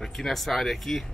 aqui nessa área aqui.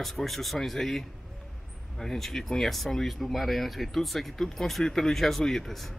As construções aí, a gente que conhece São Luís do Maranhão, tudo isso aqui, tudo construído pelos jesuítas.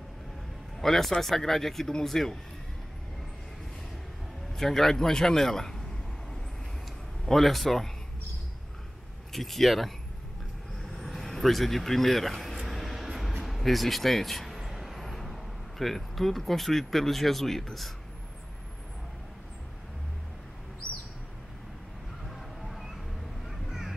Olha só essa grade aqui do museu. Tinha grade de uma janela. Olha só. O que que era. Coisa de primeira. Resistente. Tudo construído pelos jesuítas.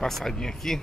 Passadinha aqui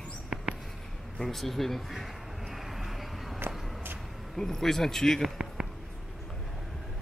para vocês verem. Tudo coisa antiga.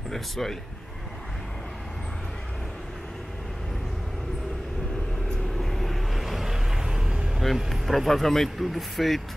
Olha só aí. É, provavelmente tudo feito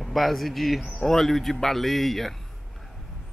à base de óleo de baleia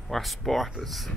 com as portas.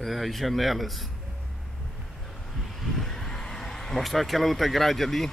É, as janelas mostrar aquela outra grade ali.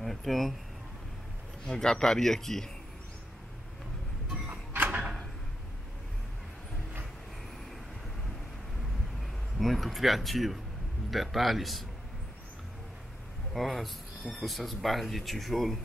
Então, uma gataria aqui. Muito criativo. Os detalhes. Ó, como fosse as barras de tijolo.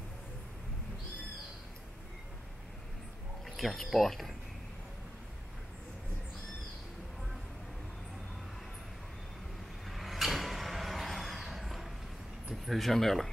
Aqui as portas. Aqui a janela.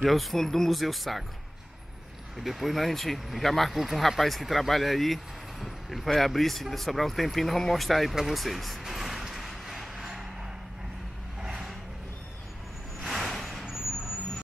E é os fundos do Museu Sacro. E depois a gente já marcou com um rapaz que trabalha aí. Ele vai abrir, se sobrar um tempinho, nós vamos mostrar aí pra vocês.